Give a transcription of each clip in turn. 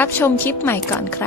รับชมคลิปใหม่ก่อนใคร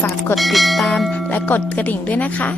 ฝากกดติดตามและกดกระดิ่งด้วยนะคะ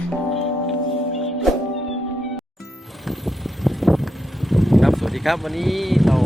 ครับสวัสดีครับวันนี้เรา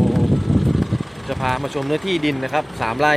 จะพามาชมเนื้อที่ดินนะครับสามไร่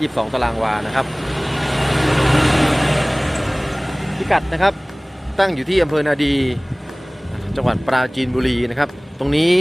ยี่สองตารางวานะครับ พิกัดนะครับตั้งอยู่ที่อำเภอนาดี จังหวัดปราจีนบุรีนะครับ ตรงนี้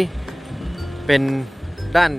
เป็นด้าน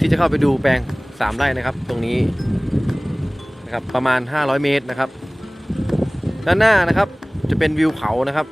ที่จะเข้าไปดูแปลง สามไร่นะครับ ตรงนี้นะครับประมาณ 500 เมตรนะครับ ด้านหน้านะครับจะเป็นวิวเขานะครับ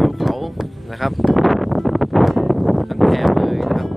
วิวเขานะครับทั้งแถบเลยนะครับ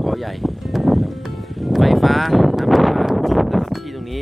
เขาใหญ่ไฟฟ้าน้ำประานะครับที่ตรงนี้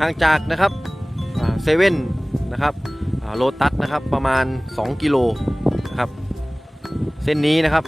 ห่างจากนะครับเซเว่นนะครับโลตัสนะครับประมาณ 2 กิโลนะครับ เส้นนี้นะครับ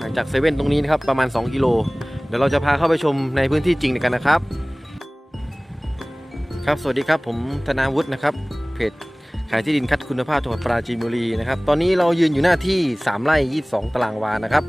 ห่างจากเซเว่นตรงนี้นะครับประมาณ 2 กิโล เดี๋ยวเราจะพาเข้าไปชมในพื้นที่จริงกันนะครับ ครับสวัสดีครับผมธนาวุฒินะครับเพจขายที่ดินคัดคุณภาพจังหวัดปราจีนบุรีนะครับตอนนี้เรายืนอยู่หน้าที่ 3 ไร่ 22 ตารางวานะครับ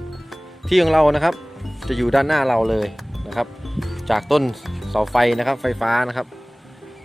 ที่ของเรานะครับจะอยู่ด้านหน้าเราเลยนะครับ จากต้นเสาไฟนะครับ ไฟฟ้านะครับ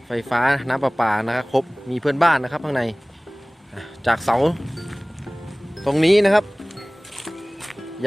ไฟฟ้าน้ำประปานะครับครบมีเพื่อนบ้านนะครับข้างในจากเสาตรงนี้นะครับ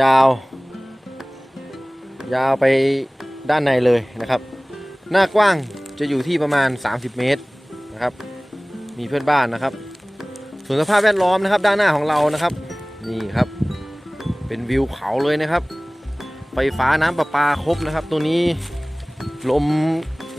ยาว ยาวไปด้านในเลยนะครับ หน้ากว้างจะอยู่ที่ประมาณ 30 เมตรนะครับ มีเพื่อนบ้านนะครับส่วนสภาพแวดล้อมนะครับ ด้านหน้าของเรานะครับ นี่ครับ เป็นวิวเขาเลยนะครับ ไฟฟ้าน้ำประปาครบนะครับ ตัวนี้ลม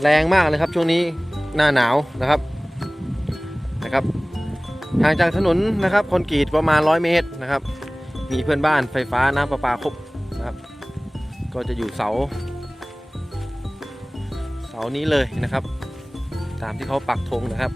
แรงมากเลยครับช่วงนี้หน้าหนาวนะครับนะครับห่างจากถนนนะครับคอนกรีตประมาณ 100 เมตรนะครับ มีเพื่อนบ้านไฟฟ้าน้ำประปาครบนะครับ ก็จะอยู่เสา เสานี้เลยนะครับ ตามที่เขาปักธงนะครับ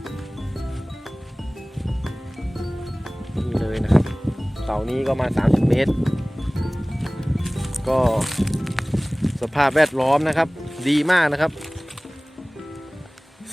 นี่เลยนะครับ เสานี้ก็มา 30 เมตร ก็สภาพแวดล้อมนะครับ ดีมากนะครับ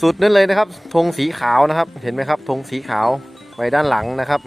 สุดนั่นเลยนะครับธงสีขาวนะครับ เห็นไหมครับธงสีขาวไว้ด้านหลังนะครับ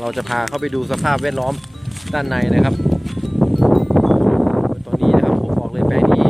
เราจะพาเข้าไปดูสภาพแวดล้อมด้านในนะครับตอนนี้นะครับผมบอกเลยแปลงนี้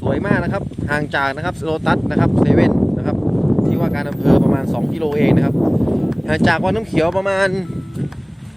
สวยมากนะครับ ห่างจากนะครับโลตัสนะครับเซเว่นนะครับ ที่ว่าการอำเภอประมาณ 2 กิโลเองนะครับ ห่างจากวังน้ำเขียวประมาณ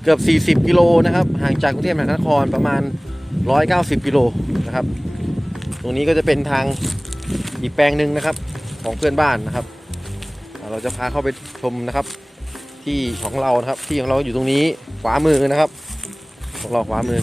เกือบ 40 กิโลนะครับ ห่างจากกรุงเทพมหานครประมาณ 190 กิโลนะครับ ตรงนี้ก็จะเป็นทางอีกแปลงหนึ่งนะครับของเพื่อนบ้านนะครับ เราจะพาเข้าไปชมนะครับ ที่ของเรานะครับ ที่ของเราอยู่ตรงนี้ขวามือนะครับ ของเราขวามือ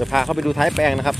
จะพาเข้าไปดูท้ายแปลงนะครับ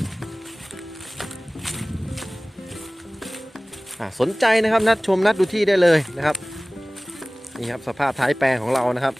สนใจนะครับนัดชมนัดดูที่ได้เลยนะครับนี่ครับสภาพท้ายแปลงของเรานะครับ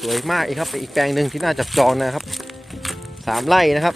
สวยมากอีกครับเป็นอีกแปลงหนึ่งที่น่าจับจองนะครับสามไร่นะครับ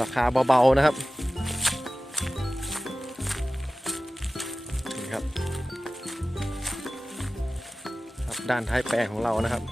ราคาเบาๆนะครับนี่ครับ ด้านท้ายแปลงของเรานะครับ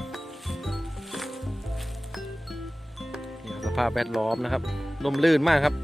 นี่ครับสภาพแวดล้อมนะครับลมลื่นมากครับ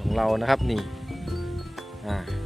ของเรานะครับนี่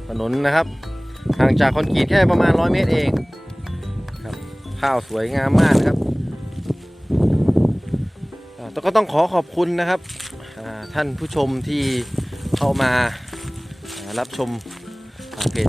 ถนนนะครับห่างจากคอนกรีตแค่ประมาณ 100 เมตรเองครับข้าวสวยงามมากนะครับอ่ก็ต้องขอขอบคุณนะครับ ท่านผู้ชมที่เข้ามารับชมเพจ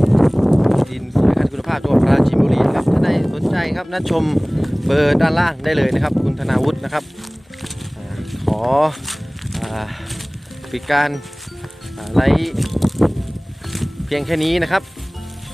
ดินสวยคันคุณภาพจังหวัดปราจีนบุรีครับถ้านใดสนใจครับนัดชมเบอร์ด้านล่างได้เลยนะครับ คุณธนาวุฒินะครับอขออปิดการอ่าไลฟ์เพียงแค่นี้นะครับ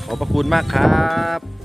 ขอบพระคุณมากครับ